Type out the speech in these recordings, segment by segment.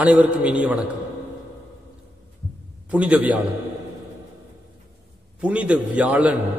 அனைவருக்கும் இனிய வணக்கம். புனித வியாழன் புனித வியாழன்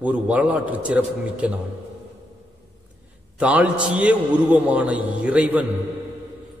ஒரு வரலாற்று சிறப்பு மிக்க நாள். தாழ்ச்சியே உருவமான இறைவன்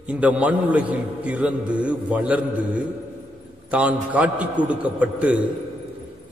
இந்த மண் உலகில் பிறந்து வளர்ந்து தான் காட்டிக் கொடுக்கப்பட்டு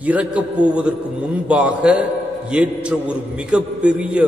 இறக்கப் போவதற்கு முன்பாக ஏற்ற ஒரு மிகப்பெரிய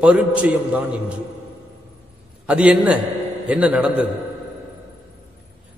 பரிச்சயம் தான் இன்று. அது என்ன? என்ன நடந்தது?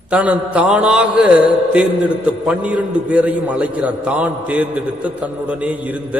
தன் தானாக தேர்ந்தெடுத்த பன்னிரண்டு பேரையும் அழைக்கிறார். தான் தேர்ந்தெடுத்த தன்னுடனே இருந்த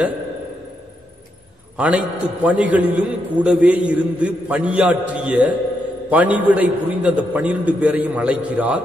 அனைத்து பணிகளிலும் கூடவே இருந்து பணியாற்றிய பணிவிடை புரிந்த அந்த பனிரெண்டு பேரையும் அழைக்கிறார்.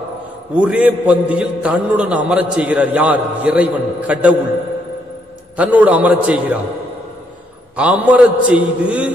ஒரே பந்தியில் தன்னுடன் அமரச் செய்கிறார். யார்? இறைவன் கடவுள். தன்னோடு அமரச் செய்கிறார். அமரச் செய்து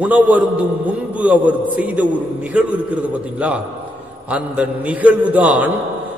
உணவருந்தும் முன்பு அவர் செய்த ஒரு நிகழ்வு இருக்கிறது பார்த்தீங்களா? அந்த நிகழ்வுதான்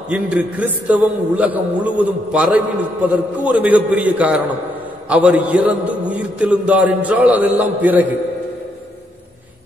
இன்று கிறிஸ்தவம் உலகம் முழுவதும் பரவி நிற்பதற்கு ஒரு மிகப்பெரிய காரணம். அவர் இறந்து உயிர் தெழுந்தார் என்றால் அதெல்லாம் பிறகு.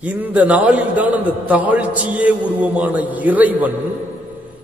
இந்த நாளில் தான் அந்த தாழ்ச்சியே உருவமான இறைவன்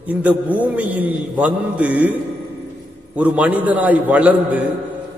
இந்த பூமியில் வந்து ஒரு மனிதனாய் வளர்ந்து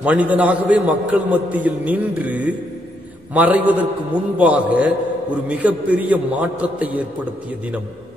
மனிதனாகவே மக்கள் மத்தியில் நின்று மறைவதற்கு முன்பாக ஒரு மிகப்பெரிய மாற்றத்தை ஏற்படுத்திய தினம்.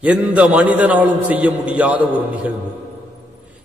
எந்த மனிதனாலும் செய்ய முடியாத ஒரு நிகழ்வு.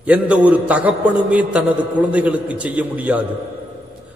எந்த ஒரு தகப்பனுமே தனது குழந்தைகளுக்கு செய்ய முடியாது.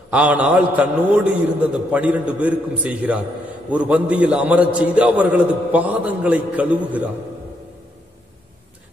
ஆனால் தன்னோடு இருந்த அந்த பனிரெண்டு பேருக்கும் செய்கிறார். ஒரு பந்தியில் அமரச் செய்து அவர்களது பாதங்களை கழுவுகிறார்.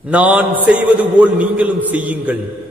நான் செய்வது போல் நீங்களும் செய்யுங்கள்.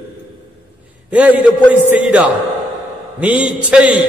ஏ இதை போய் செய்டா. நீ செய்.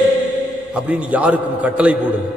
அப்படின்னு யாருக்கும் கட்டளை போடல.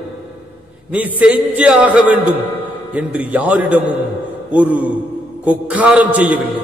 நீ செஞ்சே ஆக வேண்டும். என்று யாரிடமும் ஒரு கொக்காரம் செய்யவில்லை.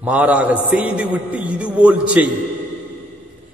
மாறாக செய்துவிட்டு இதுபோல் செய்.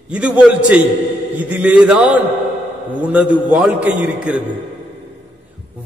இதுபோல் செய். இதிலேதான் உனது வாழ்க்கை இருக்கிறது.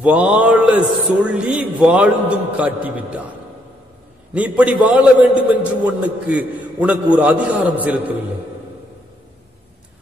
வாழ சொல்லி வாழ்ந்தும் காட்டிவிட்டார் நீ இப்படி வாழ வேண்டும் என்று உனக்கு உனக்கு ஒரு அதிகாரம் செலுத்தவில்லை.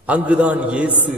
அங்குதான் இயேசு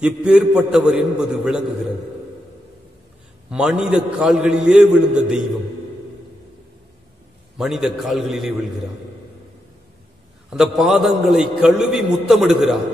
எப்பேற்பட்டவர் என்பது விளங்குகிறது. மனித கால்களிலே விழுந்த தெய்வம். மனித கால்களிலே விழுகிறார் அந்த பாதங்களை கழுவி முத்தமிடுகிறார்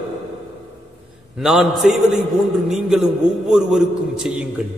நான் செய்வதை போன்று நீங்களும் ஒவ்வொருவருக்கும் செய்யுங்கள்.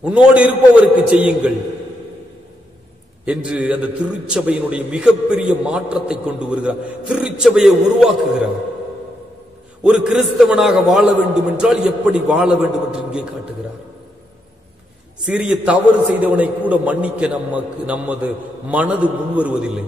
உன்னோடு இருப்பவருக்கு செய்யுங்கள் என்று அந்த திருச்சபையினுடைய மிகப்பெரிய மாற்றத்தை கொண்டு வருகிறார் திருச்சபையை உருவாக்குகிறார் ஒரு கிறிஸ்தவனாக வாழ வேண்டும் என்றால் எப்படி வாழ வேண்டும் என்று இங்கே காட்டுகிறார். சிறிய தவறு செய்தவனை கூட மன்னிக்க நமக்கு நமது மனது முன்வருவதில்லை.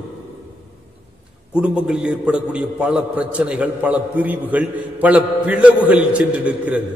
குடும்பங்களில் ஏற்படக்கூடிய பல பிரச்சனைகள் பல பிரிவுகள் பல பிளவுகளில் சென்று நிற்கிறது.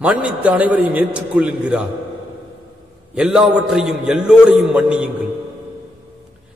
மன்னித்த அனைவரையும் ஏற்றுக்கொள்ளுகிறார் எல்லாவற்றையும் எல்லோரையும் மன்னியுங்கள்.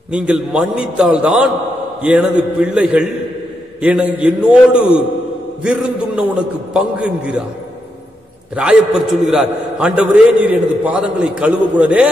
நீங்கள் மன்னித்தால்தான் எனது பிள்ளைகள் என என்னோடு விருந்துண்ண உனக்கு பங்கு என்கிறார். ராயப்பர் சொல்லுகிறார் ஆண்டவரே நீர் எனது பாதங்களை கழுவ கூடாதே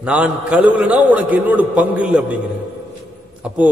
நான் கழுவலனா உனக்கு என்னோட பங்கு இல்லை அப்படிங்கிற அப்போ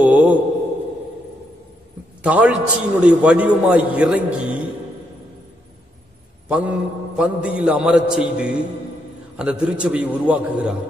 தாழ்ச்சியினுடைய வடிவமாய் இறங்கி பங் பந்தியில் அமரச் செய்து அந்த திருச்சபையை உருவாக்குகிறார்.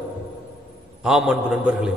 ஆம் அன்பு நண்பர்களே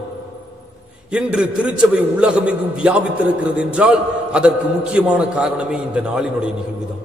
இன்று திருச்சபை உலகமெங்கும் வியாபித்திருக்கிறது என்றால் அதற்கு முக்கியமான காரணமே இந்த நாளினுடைய நிகழ்வுதான்.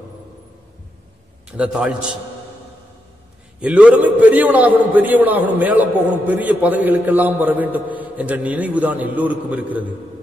அந்த தாழ்ச்சி. எல்லோருமே பெரியவனாகணும் பெரியவனாகணும் மேல போகணும் பெரிய பதவிகளுக்கெல்லாம் வர வேண்டும் என்ற நினைவுதான் எல்லோருக்கும் இருக்கிறது.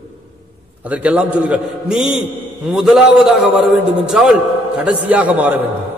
அதற்கெல்லாம் சொல்கிறார் நீ முதலாவதாக வர வேண்டும் என்றால் கடைசியாக மாற வேண்டும்.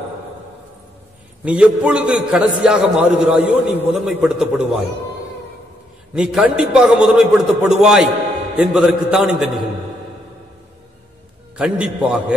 நீ எப்பொழுது கடைசியாக மாறுகிறாயோ நீ முதன்மைப்படுத்தப்படுவாய். நீ கண்டிப்பாக முதன்மைப்படுத்தப்படுவாய் என்பதற்குத்தான் இந்த நிகழ்வு. கண்டிப்பாக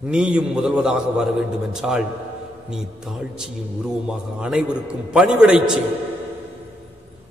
நீயும் முதல்வதாக வர வேண்டும் என்றால் நீ தாழ்ச்சியின் உருவமாக அனைவருக்கும் பணிவிடை செய்.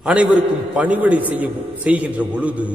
அனைவருக்கும் பணிவிடை செய்ய செய்கின்ற பொழுது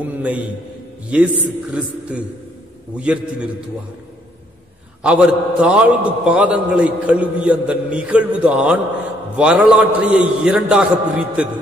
உன்னை இயேசு கிறிஸ்து உயர்த்தி நிறுத்துவார். அவர் தாழ்ந்து பாதங்களை கழுவிய அந்த நிகழ்வுதான் வரலாற்றையே இரண்டாக பிரித்தது.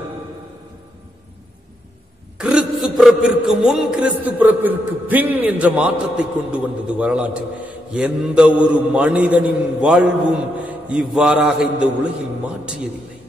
கிறிஸ்து பிறப்பிற்கு முன் கிறிஸ்து பிறப்பிற்கு பின் என்ற மாற்றத்தை கொண்டு வந்தது வரலாற்றில். எந்த ஒரு மனிதனின் வாழ்வும் இவ்வாறாக இந்த உலகில் மாற்றியதில்லை.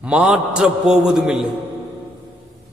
மாற்றப் போவதும் இல்லை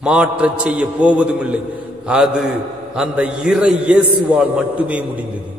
மாற்றச் செய்ய போவதும் இல்லை அது அந்த இறை இயேசுவால் மட்டுமே முடிந்தது.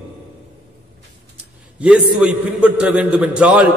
இயேசுவை பின்பற்ற வேண்டும் என்றால்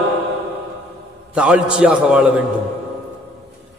தாழ்ச்சியாக வாழ வேண்டும்.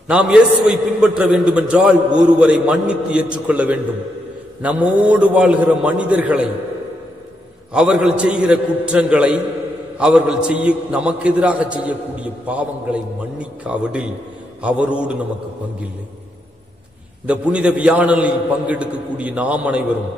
நாம் இயேசுவை பின்பற்ற வேண்டும் என்றால் ஒருவரை மன்னித்து ஏற்றுக்கொள்ள வேண்டும். நம்மோடு வாழ்கிற மனிதர்களை அவர்கள் செய்கிற குற்றங்களை அவர்கள் செய்ய நமக்கு எதிராக செய்யக்கூடிய பாவங்களை மன்னிக்காவிடில் அவரோடு நமக்கு பங்கில்லை. இந்த புனித வியானலில் பங்கெடுக்கக்கூடிய நாம் அனைவரும்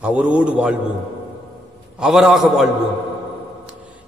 அவரோடு வாழ்வோம். அவராக வாழ்வோம்.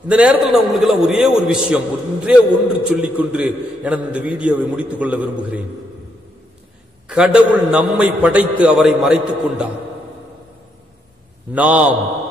இந்த நேரத்தில் நான் உங்களுக்கு எல்லாம் ஒரே ஒரு விஷயம் ஒன்றே ஒன்று சொல்லிக்கொண்டு எனது இந்த வீடியோவை முடித்துக் கொள்ள விரும்புகிறேன். கடவுள் நம்மை படைத்து அவரை மறைத்துக் கொண்டார். நாம்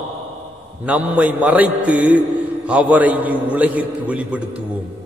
நம்மை மறைத்து அவரை இவ்வுலகிற்கு வெளிப்படுத்துவோம்.